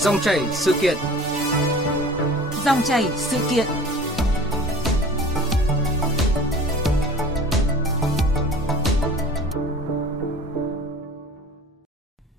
Dòng chảy sự kiện. Dòng chảy sự kiện.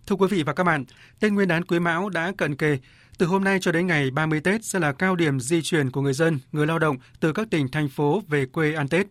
Thưa quý vị và các bạn, Tết Nguyên đán Quý Mão đã cận kề. Từ hôm nay cho đến ngày 30 Tết sẽ là cao điểm di chuyển của người dân, người lao động từ các tỉnh, thành phố về quê ăn Tết.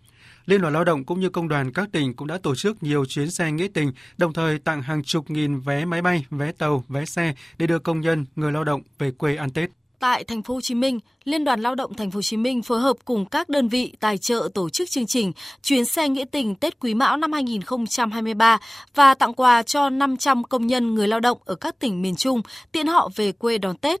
Liên đoàn Lao động cũng như công đoàn các tỉnh cũng đã tổ chức nhiều chuyến xe nghĩa tình, đồng thời tặng hàng chục nghìn vé máy bay, vé tàu, vé xe để đưa công nhân, người lao động về quê ăn Tết. Tại thành phố Hồ Chí Minh, Liên đoàn Lao động thành phố Hồ Chí Minh phối hợp cùng các đơn vị tài trợ tổ chức chương trình chuyến xe nghĩa tình Tết Quý Mão năm 2023 và tặng quà cho 500 công nhân người lao động ở các tỉnh miền Trung tiện họ về quê đón Tết.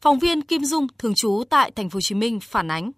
Phóng viên Kim Dung thường trú tại thành phố Hồ Chí Minh phản ánh.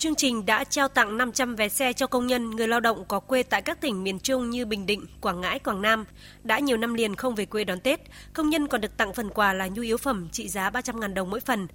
Chương trình đã trao tặng 500 vé xe cho công nhân, người lao động có quê tại các tỉnh miền Trung như Bình Định, Quảng Ngãi, Quảng Nam. Đã nhiều năm liền không về quê đón Tết, công nhân còn được tặng phần quà là nhu yếu phẩm trị giá 300.000 đồng mỗi phần,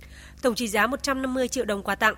tổng trị giá 150 triệu đồng quà tặng.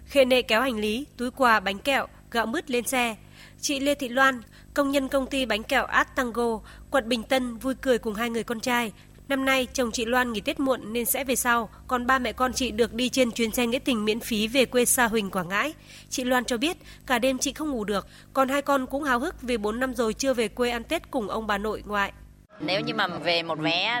Khệ nệ kéo hành lý, túi quà, bánh kẹo, gạo mứt lên xe. Chị Lê Thị Loan, công nhân công ty bánh kẹo Art Tango, quận Bình Tân vui cười cùng hai người con trai, Năm nay, chồng chị Loan nghỉ Tết muộn nên sẽ về sau, còn ba mẹ con chị được đi trên chuyến xe nghĩa tình miễn phí về quê Sa Huỳnh, Quảng Ngãi. Chị Loan cho biết, cả đêm chị không ngủ được, còn hai con cũng háo hức vì 4 năm rồi chưa về quê ăn Tết cùng ông bà nội ngoại. Nếu như mà về một vé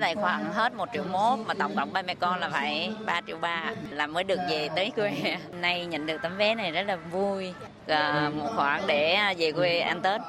tài khoảng hết 1 triệu mốt mà tổng cộng ba mẹ con là phải 3 triệu ba là mới được về tới quê. Nay nhận được tấm vé này rất là vui, à, một khoản để à, về quê ăn Tết.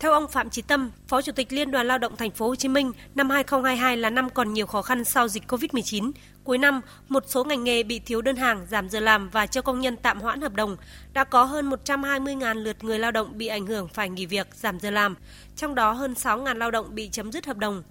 Theo ông Phạm Chí Tâm, Phó Chủ tịch Liên đoàn Lao động Thành phố Hồ Chí Minh, năm 2022 là năm còn nhiều khó khăn sau dịch Covid-19. Cuối năm, một số ngành nghề bị thiếu đơn hàng, giảm giờ làm và cho công nhân tạm hoãn hợp đồng. Đã có hơn 120.000 lượt người lao động bị ảnh hưởng phải nghỉ việc, giảm giờ làm, trong đó hơn 6.000 lao động bị chấm dứt hợp đồng.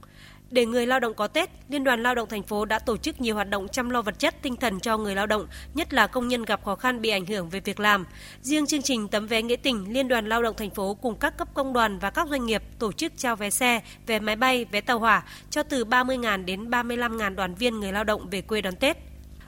Để người lao động có Tết, Liên đoàn Lao động thành phố đã tổ chức nhiều hoạt động chăm lo vật chất tinh thần cho người lao động, nhất là công nhân gặp khó khăn bị ảnh hưởng về việc làm. Riêng chương trình tấm vé nghĩa tình, Liên đoàn Lao động thành phố cùng các cấp công đoàn và các doanh nghiệp tổ chức trao vé xe, vé máy bay, vé tàu hỏa cho từ 30.000 đến 35.000 đoàn viên người lao động về quê đón Tết.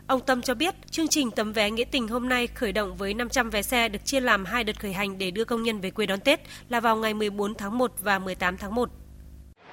Ông Tâm cho biết, chương trình tấm vé nghĩa tình hôm nay khởi động với 500 vé xe được chia làm hai đợt khởi hành để đưa công nhân về quê đón Tết là vào ngày 14 tháng 1 và 18 tháng 1.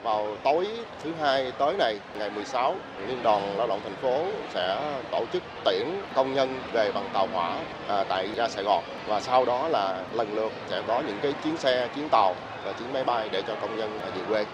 Vào tối thứ hai tới này, ngày 16, Liên đoàn Lao động thành phố sẽ tổ chức tiễn công nhân về bằng tàu hỏa à, tại ga Sài Gòn và sau đó là lần lượt sẽ có những cái chuyến xe, chuyến tàu và chuyến máy bay để cho công nhân về quê.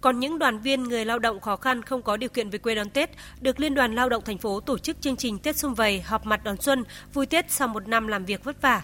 Còn những đoàn viên người lao động khó khăn không có điều kiện về quê đón Tết, được Liên đoàn Lao động thành phố tổ chức chương trình Tết Xuân Vầy họp mặt đón xuân, vui Tết sau một năm làm việc vất vả.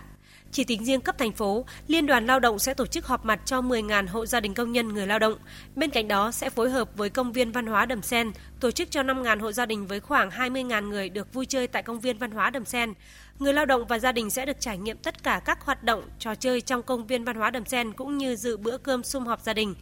Chỉ tính riêng cấp thành phố, Liên đoàn Lao động sẽ tổ chức họp mặt cho 10.000 hộ gia đình công nhân người lao động. Bên cạnh đó sẽ phối hợp với công viên văn hóa Đầm Sen, tổ chức cho 5.000 hộ gia đình với khoảng 20.000 người được vui chơi tại công viên văn hóa Đầm Sen. Người lao động và gia đình sẽ được trải nghiệm tất cả các hoạt động, trò chơi trong công viên văn hóa Đầm Sen cũng như dự bữa cơm sum họp gia đình.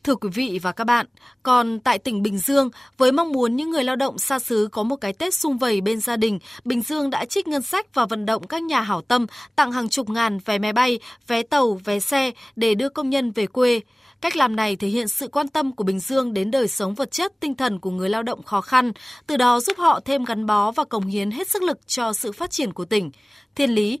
Thưa quý vị và các bạn, còn tại tỉnh Bình Dương, với mong muốn những người lao động xa xứ có một cái Tết sung vầy bên gia đình, Bình Dương đã trích ngân sách và vận động các nhà hảo tâm tặng hàng chục ngàn vé máy bay, vé tàu, vé xe để đưa công nhân về quê. Cách làm này thể hiện sự quan tâm của Bình Dương đến đời sống vật chất, tinh thần của người lao động khó khăn, từ đó giúp họ thêm gắn bó và cống hiến hết sức lực cho sự phát triển của tỉnh. Thiên Lý,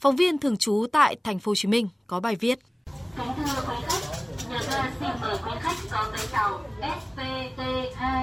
phóng viên thường trú tại thành phố Hồ Chí Minh có bài viết. Kính thưa quý khách,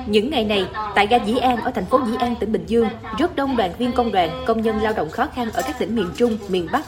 những ngày này, tại ga Dĩ An ở thành phố Dĩ An, tỉnh Bình Dương, rất đông đoàn viên công đoàn, công nhân lao động khó khăn ở các tỉnh miền Trung, miền Bắc,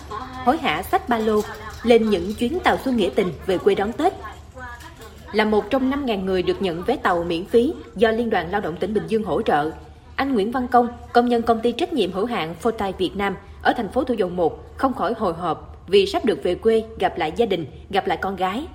hối hả sách ba lô, lên những chuyến tàu xuân nghĩa tình về quê đón Tết. Là một trong 5.000 người được nhận vé tàu miễn phí do Liên đoàn Lao động tỉnh Bình Dương hỗ trợ, anh Nguyễn Văn Công, công nhân công ty trách nhiệm hữu hạn Photai Việt Nam ở thành phố Thủ Dầu Một, không khỏi hồi hộp vì sắp được về quê gặp lại gia đình, gặp lại con gái.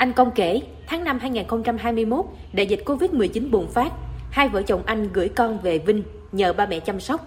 Anh Công kể, tháng 5 2021, đại dịch Covid-19 bùng phát, hai vợ chồng anh gửi con về Vinh nhờ ba mẹ chăm sóc.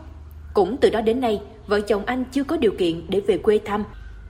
Cũng từ đó đến nay, vợ chồng anh chưa có điều kiện để về quê thăm,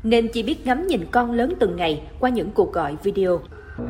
nên chỉ biết ngắm nhìn con lớn từng ngày qua những cuộc gọi video.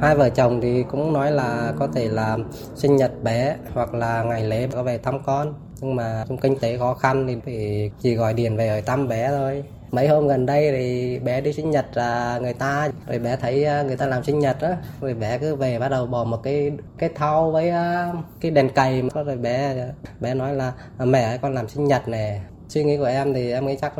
Hai vợ chồng thì cũng nói là có thể là sinh nhật bé hoặc là ngày lễ có về thăm con. Nhưng mà trong kinh tế khó khăn thì chỉ gọi điện về ở thăm bé thôi mấy hôm gần đây thì bé đi sinh nhật là người ta rồi bé thấy à, người ta làm sinh nhật á rồi bé cứ về bắt đầu bỏ một cái cái thau với à, cái đèn cày rồi bé bé nói là à, mẹ con làm sinh nhật nè. Suy nghĩ của em thì em nghĩ chắc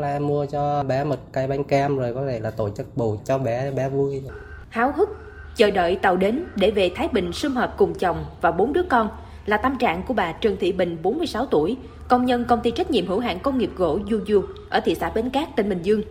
là em mua cho bé một cây bánh kem rồi có thể là tổ chức bù cho bé bé vui. Háo hức chờ đợi tàu đến để về Thái Bình sum họp cùng chồng và bốn đứa con là tâm trạng của bà Trần Thị Bình, 46 tuổi, công nhân công ty trách nhiệm hữu hạn công nghiệp gỗ Du Du ở thị xã Bến Cát, tỉnh Bình Dương.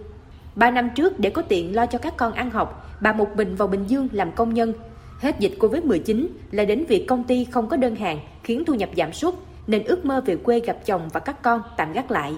Ba năm trước để có tiền lo cho các con ăn học, bà một mình vào Bình Dương làm công nhân. Hết dịch Covid-19 là đến việc công ty không có đơn hàng khiến thu nhập giảm sút nên ước mơ về quê gặp chồng và các con tạm gác lại.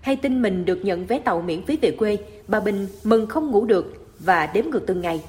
Hay tin mình được nhận vé tàu miễn phí về quê, bà Bình mừng không ngủ được và đếm ngược từng ngày.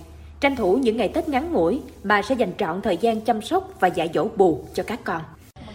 Tranh thủ những ngày Tết ngắn ngủi, bà sẽ dành trọn thời gian chăm sóc và dạy dỗ bù cho các con.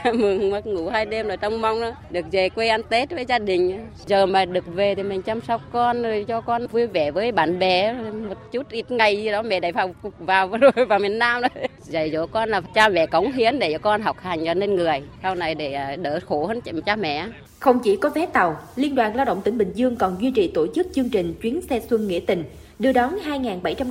mừng mất ngủ hai đêm là trong mong đó được về quê ăn Tết với gia đình. Giờ mà được về thì mình chăm sóc con rồi cho con vui vẻ với bạn bè một chút ít ngày gì đó mẹ đại vào vào rồi vào miền Nam đấy. Dạy dỗ con là cha mẹ cống hiến để cho con học hành cho nên người sau này để à, đỡ khổ hơn cha mẹ. Không chỉ có vé tàu, Liên đoàn Lao động tỉnh Bình Dương còn duy trì tổ chức chương trình chuyến xe xuân nghĩa tình đưa đón 2.700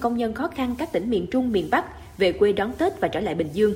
công nhân khó khăn các tỉnh miền Trung, miền Bắc về quê đón Tết và trở lại Bình Dương.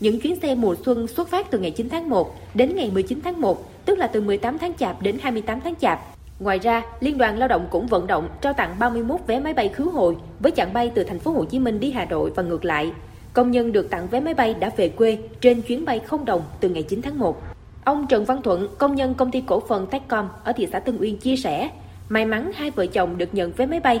Những chuyến xe mùa xuân xuất phát từ ngày 9 tháng 1 đến ngày 19 tháng 1, tức là từ 18 tháng Chạp đến 28 tháng Chạp. Ngoài ra, Liên đoàn Lao động cũng vận động trao tặng 31 vé máy bay khứ hồi với chặng bay từ thành phố Hồ Chí Minh đi Hà Nội và ngược lại. Công nhân được tặng vé máy bay đã về quê trên chuyến bay không đồng từ ngày 9 tháng 1. Ông Trần Văn Thuận, công nhân công ty cổ phần Techcom ở thị xã Tân Uyên chia sẻ, may mắn hai vợ chồng được nhận vé máy bay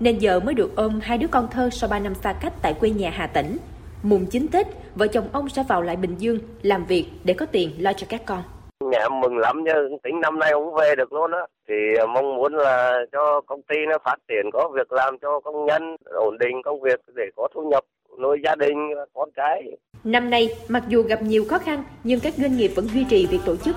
nên giờ mới được ôm hai đứa con thơ sau 3 năm xa cách tại quê nhà Hà Tĩnh. Mùng 9 Tết, vợ chồng ông sẽ vào lại Bình Dương làm việc để có tiền lo cho các con. Nhà mừng lắm nha, tính năm nay cũng về được luôn á. Thì à, mong muốn là cho công ty nó phát triển, có việc làm cho công nhân, ổn định công việc để có thu nhập nuôi gia đình, con cái. Năm nay, mặc dù gặp nhiều khó khăn, nhưng các doanh nghiệp vẫn duy trì việc tổ chức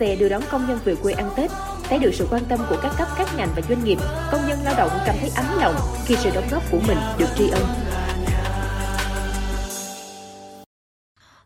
xe đưa đón công nhân về quê ăn Tết. Thấy được sự quan tâm của các cấp các ngành và doanh nghiệp, công nhân lao động cảm thấy ấm lòng khi sự đóng góp của mình được tri ân.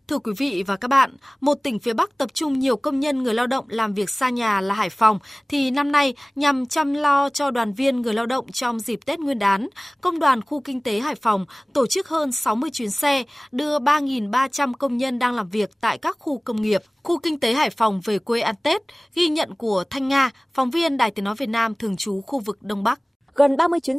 Thưa quý vị và các bạn, một tỉnh phía Bắc tập trung nhiều công nhân người lao động làm việc xa nhà là Hải Phòng, thì năm nay nhằm chăm lo cho đoàn viên người lao động trong dịp Tết Nguyên đán, Công đoàn Khu Kinh tế Hải Phòng tổ chức hơn 60 chuyến xe đưa 3.300 công nhân đang làm việc tại các khu công nghiệp, khu kinh tế Hải Phòng về quê ăn Tết, ghi nhận của Thanh Nga, phóng viên Đài Tiếng Nói Việt Nam thường trú khu vực Đông Bắc. Gần 30 chuyến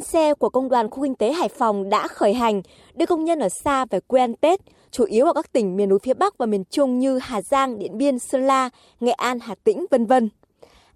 xe của Công đoàn Khu Kinh tế Hải Phòng đã khởi hành đưa công nhân ở xa về quê ăn Tết – chủ yếu ở các tỉnh miền núi phía Bắc và miền Trung như Hà Giang, Điện Biên, Sơn La, Nghệ An, Hà Tĩnh, vân vân.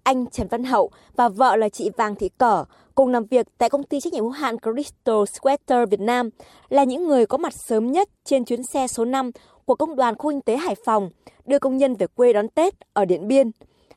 Anh Trần Văn Hậu và vợ là chị Vàng Thị Cở cùng làm việc tại công ty trách nhiệm hữu hạn Crystal Sweater Việt Nam là những người có mặt sớm nhất trên chuyến xe số 5 của công đoàn khu kinh tế Hải Phòng đưa công nhân về quê đón Tết ở Điện Biên.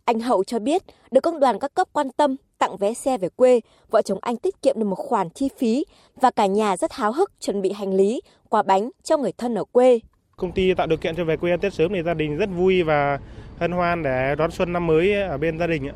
Anh Hậu cho biết được công đoàn các cấp quan tâm tặng vé xe về quê, vợ chồng anh tiết kiệm được một khoản chi phí và cả nhà rất háo hức chuẩn bị hành lý, quà bánh cho người thân ở quê. Công ty tạo điều kiện cho về quê ăn Tết sớm thì gia đình rất vui và hân hoan để đón xuân năm mới ở bên gia đình.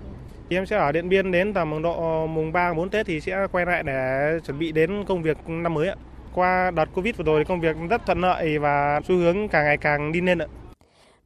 Thì em sẽ ở Điện Biên đến tầm độ mùng 3 4 Tết thì sẽ quay lại để chuẩn bị đến công việc năm mới ạ. Qua đợt Covid vừa rồi thì công việc rất thuận lợi và xu hướng càng ngày càng đi lên ạ.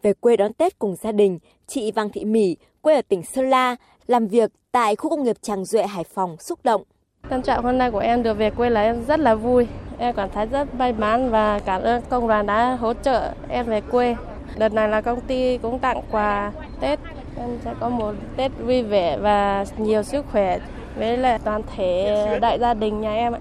Về quê đón Tết cùng gia đình, chị Vàng Thị Mỹ, quê ở tỉnh Sơn La, làm việc tại khu công nghiệp Tràng Duệ, Hải Phòng xúc động. Tâm trạng hôm nay của em được về quê là em rất là vui. Em cảm thấy rất may mắn và cảm ơn công đoàn đã hỗ trợ em về quê. Đợt này là công ty cũng tặng quà Tết. Em sẽ có một Tết vui vẻ và nhiều sức khỏe với lại toàn thể đại gia đình nhà em ạ.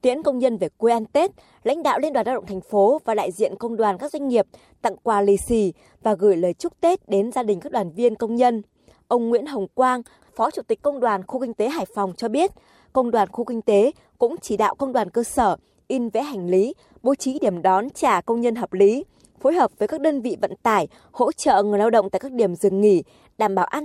Tiễn công nhân về quê ăn Tết, lãnh đạo Liên đoàn Lao động thành phố và đại diện công đoàn các doanh nghiệp tặng quà lì xì và gửi lời chúc Tết đến gia đình các đoàn viên công nhân. Ông Nguyễn Hồng Quang, Phó Chủ tịch Công đoàn Khu Kinh tế Hải Phòng cho biết, Công đoàn Khu Kinh tế cũng chỉ đạo công đoàn cơ sở in vẽ hành lý, bố trí điểm đón trả công nhân hợp lý, phối hợp với các đơn vị vận tải hỗ trợ người lao động tại các điểm dừng nghỉ, đảm bảo an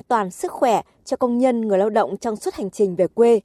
toàn sức khỏe cho công nhân người lao động trong suốt hành trình về quê.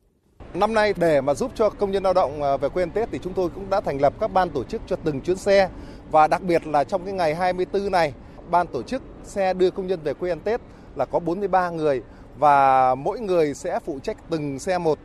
Năm nay để mà giúp cho công nhân lao động à, về quê ăn Tết thì chúng tôi cũng đã thành lập các ban tổ chức cho từng chuyến xe và đặc biệt là trong cái ngày 24 này, ban tổ chức xe đưa công nhân về quê ăn Tết là có 43 người và mỗi người sẽ phụ trách từng xe một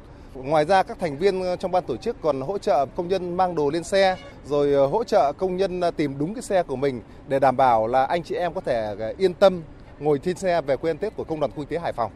Ngoài ra các thành viên ờ, trong ban tổ chức còn hỗ trợ công nhân mang đồ lên xe rồi ờ, hỗ trợ công nhân ờ, tìm đúng cái xe của mình để đảm bảo là anh chị em có thể yên tâm ngồi trên xe về quê ăn Tết của công đoàn khu kinh tế Hải Phòng.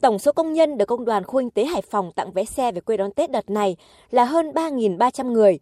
Tổng số công nhân được công đoàn khu kinh tế Hải Phòng tặng vé xe về quê đón Tết đợt này là hơn 3.300 người.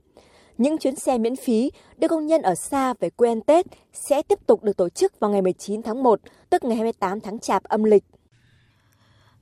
Những chuyến xe miễn phí đưa công nhân ở xa về quê ăn Tết sẽ tiếp tục được tổ chức vào ngày 19 tháng 1, tức ngày 28 tháng Chạp âm lịch.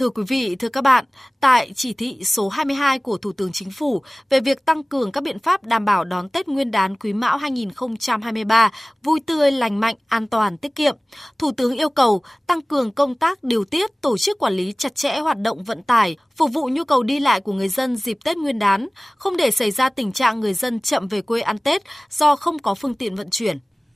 Thưa quý vị, thưa các bạn, tại chỉ thị số 22 của Thủ tướng Chính phủ về việc tăng cường các biện pháp đảm bảo đón Tết Nguyên đán Quý Mão 2023 vui tươi, lành mạnh, an toàn, tiết kiệm, Thủ tướng yêu cầu tăng cường công tác điều tiết, tổ chức quản lý chặt chẽ hoạt động vận tải, phục vụ nhu cầu đi lại của người dân dịp Tết Nguyên đán, không để xảy ra tình trạng người dân chậm về quê ăn Tết do không có phương tiện vận chuyển.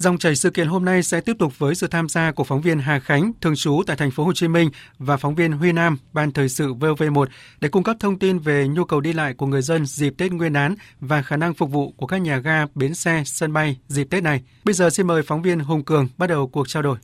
Dòng chảy sự kiện hôm nay sẽ tiếp tục với sự tham gia của phóng viên Hà Khánh, thường trú tại thành phố Hồ Chí Minh và phóng viên Huy Nam, ban thời sự VV1 để cung cấp thông tin về nhu cầu đi lại của người dân dịp Tết Nguyên đán và khả năng phục vụ của các nhà ga, bến xe, sân bay dịp Tết này. Bây giờ xin mời phóng viên Hùng Cường bắt đầu cuộc trao đổi.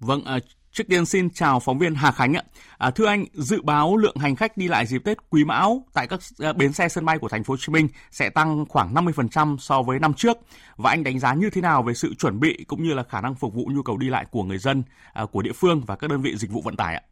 Vâng, à, Trước tiên xin chào phóng viên Hà Khánh ạ. À, thưa anh, dự báo lượng hành khách đi lại dịp Tết Quý Mão tại các ờ, bến xe sân bay của thành phố Hồ Chí Minh sẽ tăng khoảng 50% so với năm trước và anh đánh giá như thế nào về sự chuẩn bị cũng như là khả năng phục vụ nhu cầu đi lại của người dân à, của địa phương và các đơn vị dịch vụ vận tải ạ?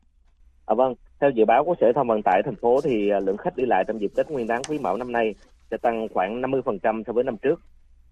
À, vâng, theo dự báo của Sở Thông Vận tải thành phố thì à, lượng khách đi lại trong dịp Tết Nguyên đán Quý Mão năm nay sẽ tăng khoảng 50% so với năm trước.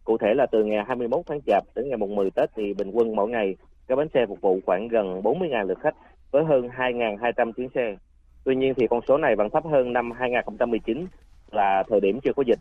Cụ thể là từ ngày 21 tháng Chạp đến ngày mùng 10 Tết thì bình quân mỗi ngày các bến xe phục vụ khoảng gần 40.000 lượt khách với hơn 2.200 chuyến xe. Tuy nhiên thì con số này vẫn thấp hơn năm 2019 là thời điểm chưa có dịch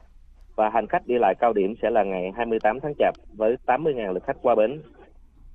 và hành khách đi lại cao điểm sẽ là ngày 28 tháng Chạp với 80.000 lượt khách qua bến.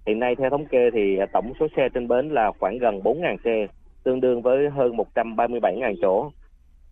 Hiện nay theo thống kê thì tổng số xe trên bến là khoảng gần 4.000 xe, tương đương với hơn 137.000 chỗ.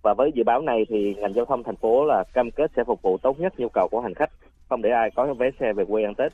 Và với dự báo này thì ngành giao thông thành phố là cam kết sẽ phục vụ tốt nhất nhu cầu của hành khách, không để ai có vé xe về quê ăn Tết.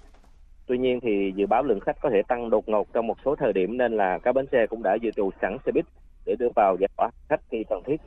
Tuy nhiên thì dự báo lượng khách có thể tăng đột ngột trong một số thời điểm nên là các bến xe cũng đã dự trù sẵn xe buýt để đưa vào giải tỏa khách khi cần thiết.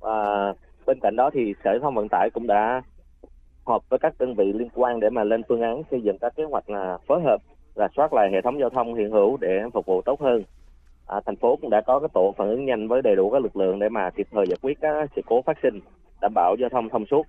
Và bên cạnh đó thì Sở Thông Vận tải cũng đã họp với các đơn vị liên quan để mà lên phương án xây dựng các kế hoạch là phối hợp là soát lại hệ thống giao thông hiện hữu để phục vụ tốt hơn. À, thành phố cũng đã có cái tổ phản ứng nhanh với đầy đủ các lực lượng để mà kịp thời giải quyết các sự cố phát sinh, đảm bảo giao thông thông suốt.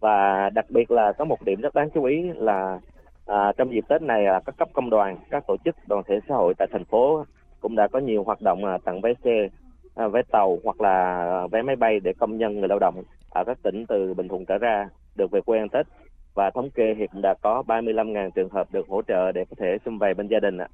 Và đặc biệt là có một điểm rất đáng chú ý là À, trong dịp Tết này, là các cấp công đoàn, các tổ chức đoàn thể xã hội tại thành phố cũng đã có nhiều hoạt động à, tặng vé xe, à, vé tàu hoặc là à, vé máy bay để công nhân người lao động ở các tỉnh từ Bình Thuận trở ra được về quê ăn Tết. Và thống kê hiện đã có 35.000 trường hợp được hỗ trợ để có thể xung vầy bên gia đình ạ.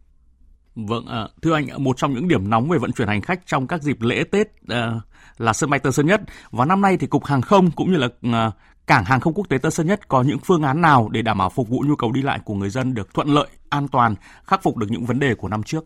Vâng, à, thưa anh, một trong những điểm nóng về vận chuyển hành khách trong các dịp lễ Tết à, là sân bay Tân Sơn Nhất. Và năm nay thì Cục Hàng không cũng như là à, Cảng hàng không quốc tế Tân Sơn Nhất có những phương án nào để đảm bảo phục vụ nhu cầu đi lại của người dân được thuận lợi, an toàn, khắc phục được những vấn đề của năm trước?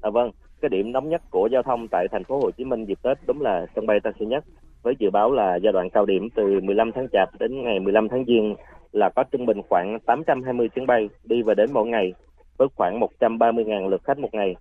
À, vâng, cái điểm nóng nhất của giao thông tại thành phố Hồ Chí Minh dịp Tết đúng là sân bay Tân Sơn Nhất với dự báo là giai đoạn cao điểm từ 15 tháng Chạp đến ngày 15 tháng Giêng là có trung bình khoảng 820 chuyến bay đi và đến mỗi ngày với khoảng 130.000 lượt khách một ngày.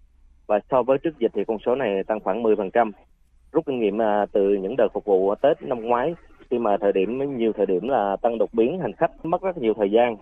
Và so với trước dịch thì con số này tăng khoảng 10%. Rút kinh nghiệm à, từ những đợt phục vụ Tết năm ngoái khi mà thời điểm nhiều thời điểm là tăng đột biến hành khách mất rất nhiều thời gian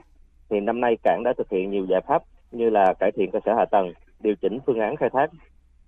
thì năm nay cảng đã thực hiện nhiều giải pháp như là cải thiện cơ sở hạ tầng điều chỉnh phương án khai thác.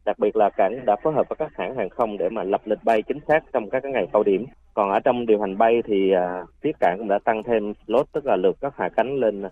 Đặc biệt là cảng đã phối hợp với các hãng hàng không để mà lập lịch bay chính xác trong các ngày cao điểm. Còn ở trong điều hành bay thì à, phía cảng cũng đã tăng thêm lốt tức là lượt các hạ cánh lên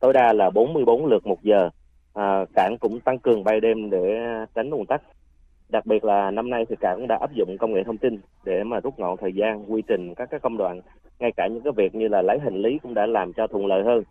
tối đa là 44 lượt một giờ. À, cảng cũng tăng cường bay đêm để tránh ùn tắc đặc biệt là năm nay thì cảng cũng đã áp dụng công nghệ thông tin để mà rút ngọn thời gian quy trình các cái công đoạn, ngay cả những cái việc như là lấy hành lý cũng đã làm cho thuận lợi hơn.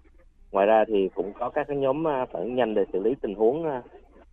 Ngoài ra thì cũng có các cái nhóm à, phản ứng nhanh để xử lý tình huống à,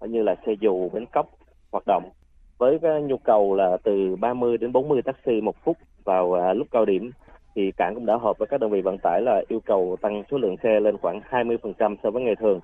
như là xe dù, bến cóc hoạt động. Với cái nhu cầu là từ 30 đến 40 taxi một phút vào à, lúc cao điểm, thì cảng cũng đã họp với các đơn vị vận tải là yêu cầu tăng số lượng xe lên khoảng 20% so với ngày thường,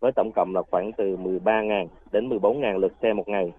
với tổng cộng là khoảng từ 13.000 đến 14.000 lượt xe một ngày.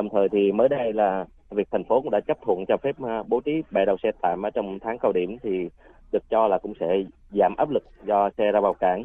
Đồng thời thì mới đây là việc thành phố cũng đã chấp thuận cho phép à, bố trí bãi đậu xe tạm ở trong tháng cao điểm thì được cho là cũng sẽ giảm áp lực do xe ra vào cảng.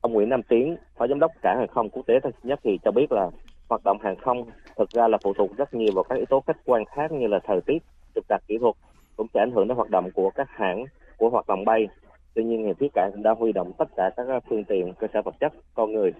Ông Nguyễn Nam Tiến, Phó Giám đốc Cảng hàng không quốc tế Tân Sơn Nhất thì cho biết là hoạt động hàng không thực ra là phụ thuộc rất nhiều vào các yếu tố khách quan khác như là thời tiết, trục trặc kỹ thuật cũng sẽ ảnh hưởng đến hoạt động của các hãng của hoạt động bay. Tuy nhiên, thì phía cảng cũng đã huy động tất cả các à, phương tiện, cơ sở vật chất, con người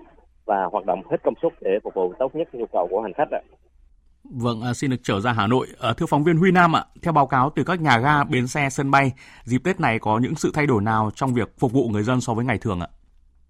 và hoạt động hết công suất để phục vụ tốt nhất nhu cầu của hành khách. Vâng, à, xin được trở ra Hà Nội. À, thưa phóng viên Huy Nam ạ, theo báo cáo từ các nhà ga, bến xe, sân bay, dịp Tết này có những sự thay đổi nào trong việc phục vụ người dân so với ngày thường ạ?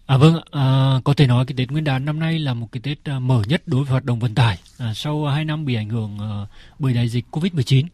À vâng, à, có thể nói cái Tết Nguyên đán năm nay là một cái Tết à, mở nhất đối với hoạt động vận tải à, sau 2 năm bị ảnh hưởng à, bởi đại dịch Covid-19.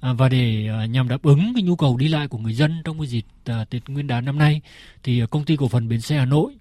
À, và để à, nhằm đáp ứng cái nhu cầu đi lại của người dân trong cái dịp à, Tết Nguyên đán năm nay thì à, công ty cổ phần bến xe Hà Nội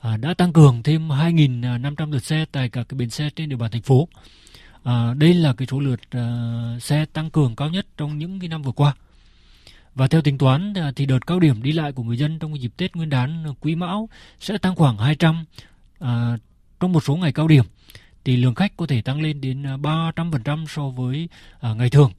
à, đã tăng cường thêm 2.500 lượt xe tại các cái bến xe trên địa bàn thành phố À, đây là cái số lượt uh, xe tăng cường cao nhất trong những cái năm vừa qua. Và theo tính toán à, thì đợt cao điểm đi lại của người dân trong dịp Tết Nguyên đán Quý Mão sẽ tăng khoảng 200 à, trong một số ngày cao điểm thì lượng khách có thể tăng lên đến à, 300% so với à, ngày thường.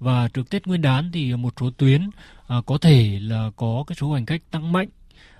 Và trước Tết Nguyên đán thì một số tuyến à, có thể là có cái số hành khách tăng mạnh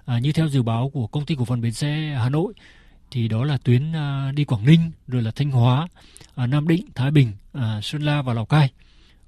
à, như theo dự báo của công ty cổ phần bến xe Hà Nội thì đó là tuyến à, đi Quảng Ninh rồi là Thanh Hóa, à, Nam Định, Thái Bình, à, Sơn La và Lào Cai.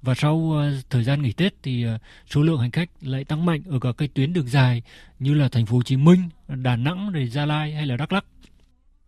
Và sau thời gian nghỉ Tết thì uh, số lượng hành khách lại tăng mạnh ở các cái tuyến đường dài như là thành phố Hồ Chí Minh, Đà Nẵng, rồi Gia Lai hay là Đắk Lắk.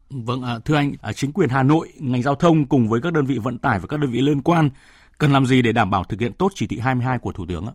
Vâng, à, thưa anh, à, chính quyền Hà Nội, ngành giao thông cùng với các đơn vị vận tải và các đơn vị liên quan cần làm gì để đảm bảo thực hiện tốt chỉ thị 22 của Thủ tướng ạ?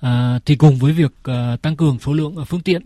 À, thì cùng với việc uh, tăng cường số lượng phương tiện,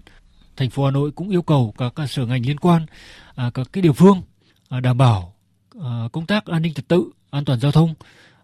thành phố Hà Nội cũng yêu cầu các sở ngành liên quan, à, các cái địa phương à, đảm bảo à, công tác an ninh trật tự, an toàn giao thông.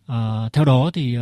À, theo đó thì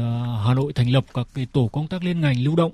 Hà Nội thành lập các cái tổ công tác liên ngành lưu động,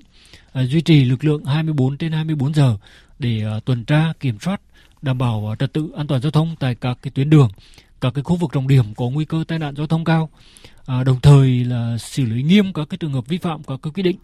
duy trì lực lượng 24 trên 24 giờ để tuần tra kiểm soát đảm bảo trật tự an toàn giao thông tại các cái tuyến đường, các cái khu vực trọng điểm có nguy cơ tai nạn giao thông cao. À, đồng thời là xử lý nghiêm các cái trường hợp vi phạm các cái quy định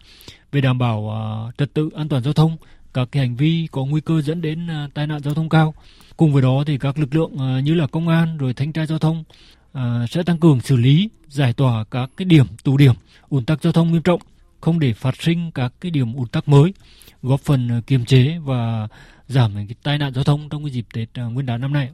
về đảm bảo à, trật tự an toàn giao thông, các cái hành vi có nguy cơ dẫn đến à, tai nạn giao thông cao. Cùng với đó thì các lực lượng à, như là công an rồi thanh tra giao thông à, sẽ tăng cường xử lý, giải tỏa các cái điểm tụ điểm ùn tắc giao thông nghiêm trọng, không để phát sinh các cái điểm ùn tắc mới, góp phần kiềm chế và giảm cái tai nạn giao thông trong cái dịp Tết Nguyên đán năm nay.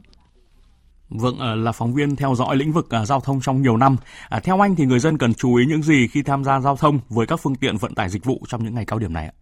Vâng, là phóng viên theo dõi lĩnh vực giao thông trong nhiều năm. Theo anh thì người dân cần chú ý những gì khi tham gia giao thông với các phương tiện vận tải dịch vụ trong những ngày cao điểm này ạ?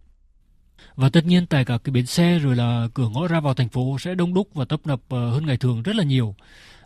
Và tất nhiên tại các cái bến xe rồi là cửa ngõ ra vào thành phố sẽ đông đúc và tấp nập ờ, hơn ngày thường rất là nhiều.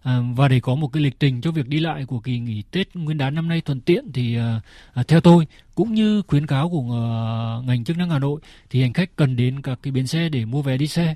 À, và để có một cái lịch trình cho việc đi lại của kỳ nghỉ Tết Nguyên đán năm nay thuận tiện thì ờ, à, theo tôi cũng như khuyến cáo của à, ngành chức năng Hà Nội thì hành khách cần đến các cái bến xe để mua vé đi xe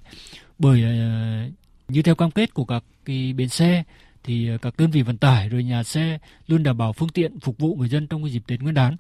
bởi à, như theo cam kết của các cái bến xe thì các đơn vị vận tải rồi nhà xe luôn đảm bảo phương tiện phục vụ người dân trong cái dịp Tết Nguyên đán.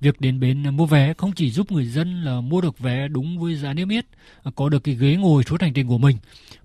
Việc đến bến mua vé không chỉ giúp người dân là mua được vé đúng với giá niêm yết, có được cái ghế ngồi suốt hành trình của mình,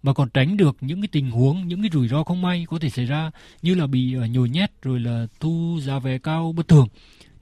mà còn tránh được những cái tình huống, những cái rủi ro không may có thể xảy ra như là bị ờ, nhồi nhét rồi là thu giá vé cao bất thường.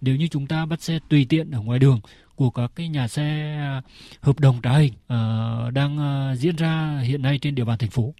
Nếu như chúng ta bắt xe tùy tiện ở ngoài đường của các cái nhà xe à, hợp đồng trá hình uh, đang uh, diễn ra hiện nay trên địa bàn thành phố.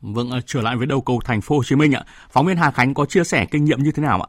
Vâng, à, trở lại với đầu cầu thành phố Hồ Chí Minh ạ. Phóng viên Hà Khánh có chia sẻ kinh nghiệm như thế nào ạ?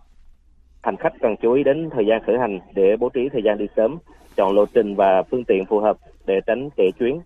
Hành khách cần chú ý đến thời gian khởi hành để bố trí thời gian đi sớm, chọn lộ trình và phương tiện phù hợp để tránh trễ chuyến.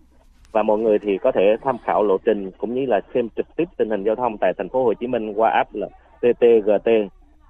Và mọi người thì có thể tham khảo lộ trình cũng như là xem trực tiếp tình hình giao thông tại thành phố Hồ Chí Minh qua app là TTGT,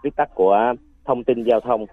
viết tắt của thông tin giao thông.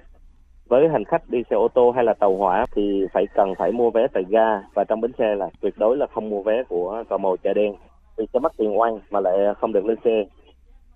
Với hành khách đi xe ô tô hay là tàu hỏa thì phải cần phải mua vé tại ga và trong bến xe là tuyệt đối là không mua vé của cò màu chợ đen vì sẽ mất tiền oan mà lại không được lên xe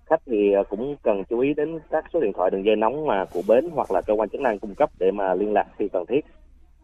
khách thì ờ, cũng cần chú ý đến các số điện thoại đường dây nóng mà của bến hoặc là cơ quan chức năng cung cấp để mà liên lạc khi cần thiết.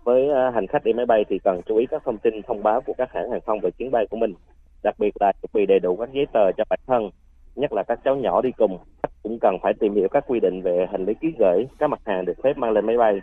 Với ờ, hành khách đi máy bay thì cần chú ý các thông tin thông báo của các hãng hàng không về chuyến bay của mình, đặc biệt là chuẩn bị đầy đủ các giấy tờ cho bản thân, nhất là các cháu nhỏ đi cùng. Khách cũng cần phải tìm hiểu các quy định về hành lý ký gửi, các mặt hàng được phép mang lên máy bay.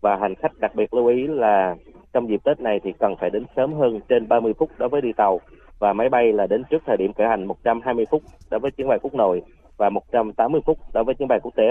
Và hành khách đặc biệt lưu ý là trong dịp Tết này thì cần phải đến sớm hơn trên 30 phút đối với đi tàu và máy bay là đến trước thời điểm khởi hành 120 phút đối với chuyến bay quốc nội và 180 phút đối với chuyến bay quốc tế.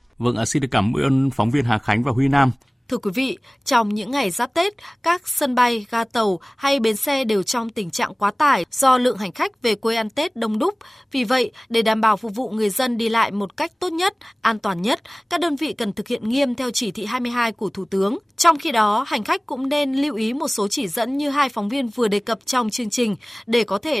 Vâng, xin được cảm ơn phóng viên Hà Khánh và Huy Nam. Thưa quý vị, trong những ngày giáp Tết, các sân bay, ga tàu hay bến xe đều trong tình trạng quá tải do lượng hành khách về quê ăn Tết đông đúc. Vì vậy, để đảm bảo phục vụ người dân đi lại một cách tốt nhất, an toàn nhất, các đơn vị cần thực hiện nghiêm theo chỉ thị 22 của Thủ tướng. Trong khi đó, hành khách cũng nên lưu ý một số chỉ dẫn như hai phóng viên vừa đề cập trong chương trình để có thể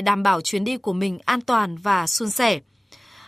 đảm bảo chuyến đi của mình an toàn và suôn sẻ.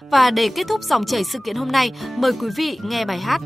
Và để kết thúc dòng chảy sự kiện hôm nay, mời quý vị nghe bài hát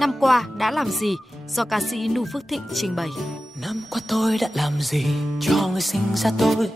Năm qua đã làm gì do ca sĩ Nu Phước Thịnh trình bày. Năm qua tôi đã làm gì cho người sinh ra tôi?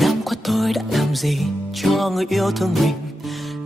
Năm qua tôi đã làm gì cho người yêu thương mình?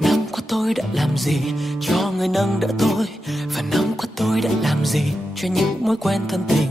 Năm qua tôi đã làm gì cho người nâng đỡ tôi? Và năm qua tôi đã làm gì cho những mối quen thân tình?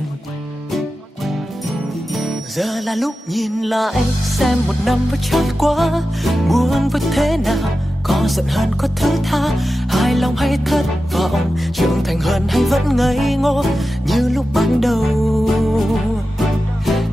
Giờ là lúc nhìn lại, xem một năm vừa trôi qua Buồn với thế nào, có giận hờn có thứ tha hài lòng hay thất vọng, trưởng thành hơn hay vẫn ngây ngô, như lúc ban đầu.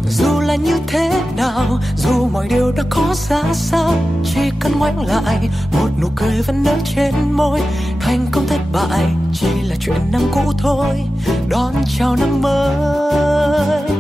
Dù là như thế nào, dù mọi điều đã có ra sao, chỉ cần ngoảnh lại, một nụ cười vẫn nở trên môi. Thành công thất bại chỉ là chuyện năm cũ thôi, đón chào năm mới.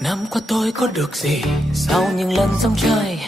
Năm qua tôi có được gì sau những lần sông chơi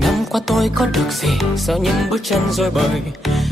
năm qua tôi có được gì sau những bước chân rồi bời?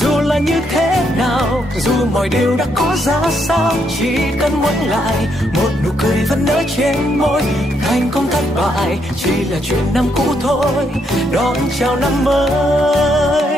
dù là như thế nào, dù mọi điều đã có ra sao, chỉ cần ngoảnh lại, một nụ cười vẫn nở trên môi. Thành công thất bại chỉ là chuyện năm cũ thôi, đón chào năm mới.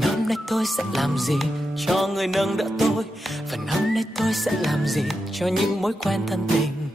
năm nay tôi sẽ làm gì cho người nâng đỡ tôi? Và năm nay tôi sẽ làm gì cho những mối quen thân tình?